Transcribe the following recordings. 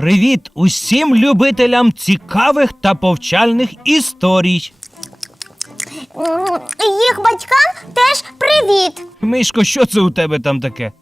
Привіт усім любителям цікавих та повчальних історій. Їх батькам теж привіт. Мишко, що це у тебе там таке?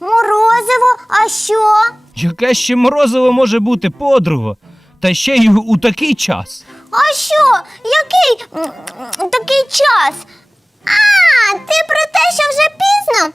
Морозиво, а що? Яке ще морозиво може бути подруго? Та ще й у такий час. А що? Який м, м, такий час? А, ти про те, що вже пізно?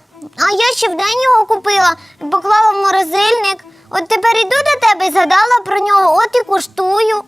А я ще вдень його купила поклала в морозильник. От тепер іду до тебе і згадала про нього, от і куштую.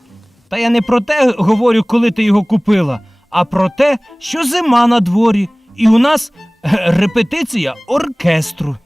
Та я не про те говорю, коли ти його купила, а про те, що зима на дворі, і у нас е, репетиція оркестру.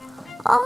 А,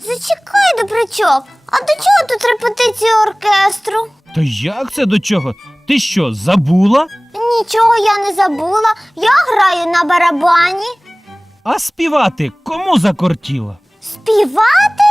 зачекай, добрячок. А до чого тут репетиція оркестру? То як це до чого? Ти що, забула? Нічого я не забула. Я граю на барабані. А співати кому закортіло? Співати?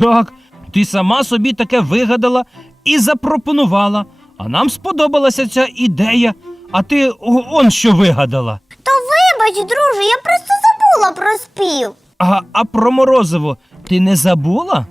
Так, ти сама собі таке вигадала і запропонувала. А нам сподобалася ця ідея. А ти он що вигадала. То вибач, друже, я просто забула про спів. А, а про морозиво ти не забула?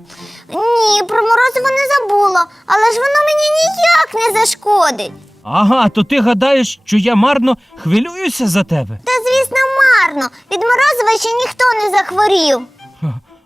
Ні, про морозиво не забула, але ж воно мені ніяк не зашкодить. Ага, то ти гадаєш, що я марно хвилююся за тебе. Та, звісно, марно. Від морозива ще ніхто не захворів.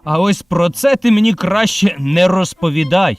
А ось про це ти мені краще не розповідай.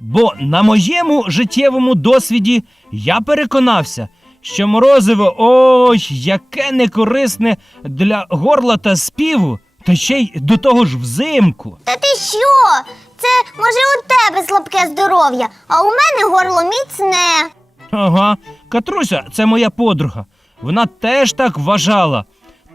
Бо на моєму життєвому досвіді я переконався, що морозиво ой, яке некорисне для горла та співу, та ще й до того ж взимку. Та ти що? Це може у тебе слабке здоров'я, а у мене горло міцне. Ага, Катруся, це моя подруга. Вона теж так вважала.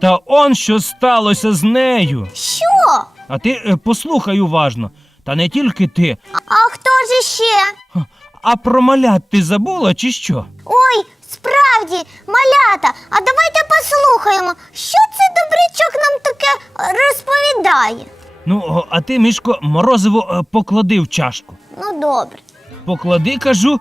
Та он що сталося з нею. Що? А ти е, послухай уважно, та не тільки ти. А хто ж іще? А про малят ти забула чи що? Ой, справді, малята, а давайте послухаємо, що це добрячок нам таке е, розповідає. Ну, о, а ти, Мішко, морозиво е, поклади в чашку. Ну, добре. Поклади, кажу,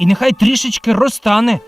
і нехай трішечки розтане,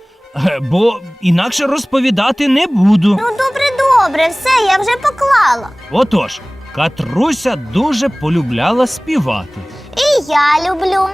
Е, бо інакше розповідати не буду. Ну, добре, добре, все, я вже поклала. Отож, Катруся дуже полюбляла співати. І я люблю.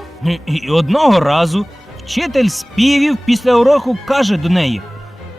І- одного разу вчитель співів після уроку каже до неї: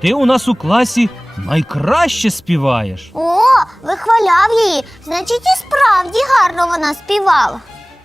Ти у нас у класі найкраще співаєш. О, вихваляв її. Значить, і справді гарно вона співала.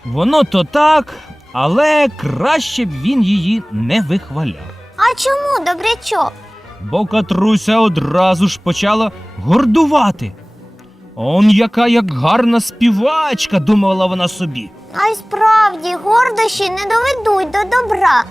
Воно то так, але краще б він її не вихваляв. А чому, добрячок? Бо Катруся одразу ж почала гордувати. Он яка як гарна співачка, думала вона собі. А й справді гордощі не доведуть до добра.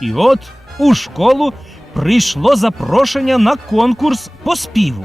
І от у школу прийшло запрошення на конкурс по співу.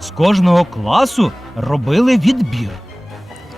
З кожного класу робили відбір.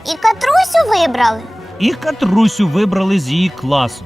І Катрусю вибрали. І Катрусю вибрали з її класу.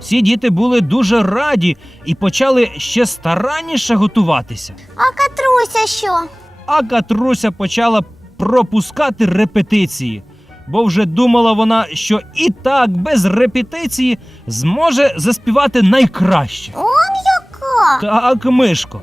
Всі діти були дуже раді і почали ще старанніше готуватися. А Катруся що? А Катруся почала пропускати репетиції, бо вже думала вона, що і так без репетиції зможе заспівати найкраще. Он яка? Так, Мишко.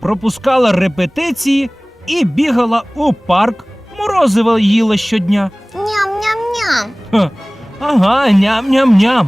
Пропускала репетиції і бігала у парк, морозиво їла щодня. Ням-ням-ням. Ха, ага, ням-ням-ням.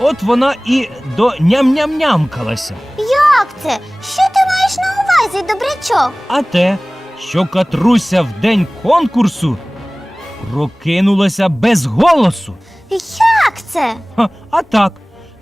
От вона і до ням-ням-нямкалася. Як це? Що ти маєш на увазі, добрячок? А те, що Катруся в день конкурсу прокинулася без голосу. Як це? Ха, а так,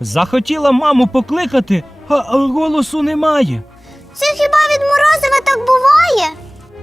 захотіла маму покликати, а а голосу немає. Це хіба від морозива так буває?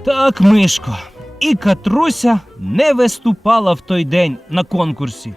Так, Мишко. І Катруся не виступала в той день на конкурсі.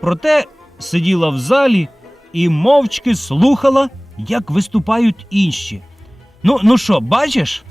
Проте сиділа в залі і мовчки слухала, як виступають інші. Ну, ну що, бачиш?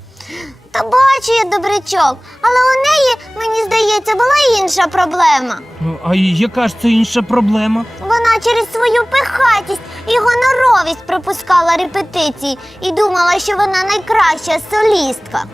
Та бачу я добрячок, але у неї, мені здається, була інша проблема. Ну, А яка ж це інша проблема? Вона через свою пихатість і гоноровість пропускала репетиції і думала, що вона найкраща солістка.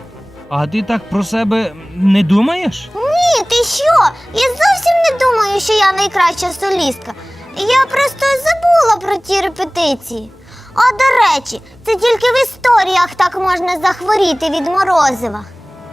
А ти так про себе не думаєш? Ні, ти що? Я зовсім не думаю, що я найкраща солістка. Я просто забула про ті репетиції. А до речі, це тільки в історіях так можна захворіти від морозива.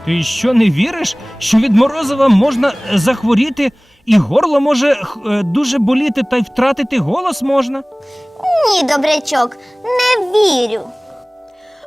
Ти що не віриш, що від Морозова можна е, захворіти і горло може х- е, дуже боліти та й втратити голос можна. Ні, добрячок, не вірю.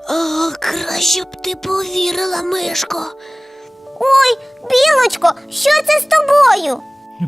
О, краще б ти повірила, Мишко. Ой, білочко, що це з тобою?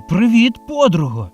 Привіт, подруго.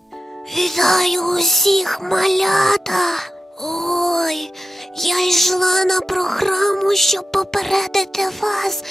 Вітаю усіх, малята. Ой, я йшла на програму, щоб попередити вас,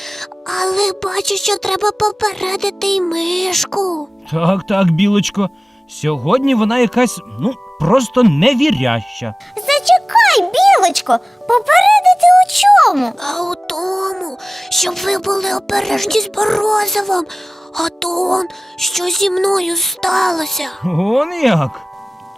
але бачу, що треба попередити й мишку. Так, так, білочко. Сьогодні вона якась, ну, просто невіряща. Зачекай, білочко, попередити у чому? А у тому, щоб ви були обережні з Морозовим, а то он, що зі мною сталося. Он як.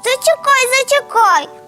Зачекай, зачекай.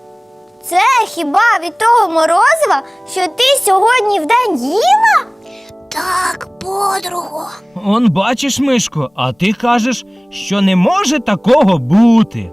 Це хіба від того морозива, що ти сьогодні вдень їла? Так, подруго. Он бачиш, Мишко, а ти кажеш, що не може такого бути.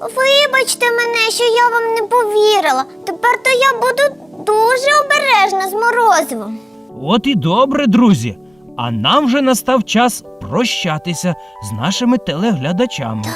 Вибачте мене, що я вам не повірила. Тепер то я буду дуже обережна з морозивом. От і добре, друзі. А нам вже настав час прощатися з нашими телеглядачами. Так,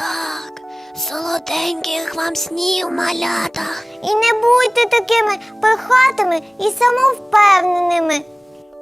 солоденьких вам снів, малята. І не будьте такими пихатими і самовпевненими.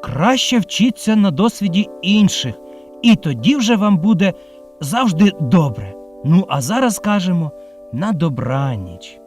Краще вчіться на досвіді інших, і тоді вже вам буде завжди добре. Ну а зараз кажемо на добраніч.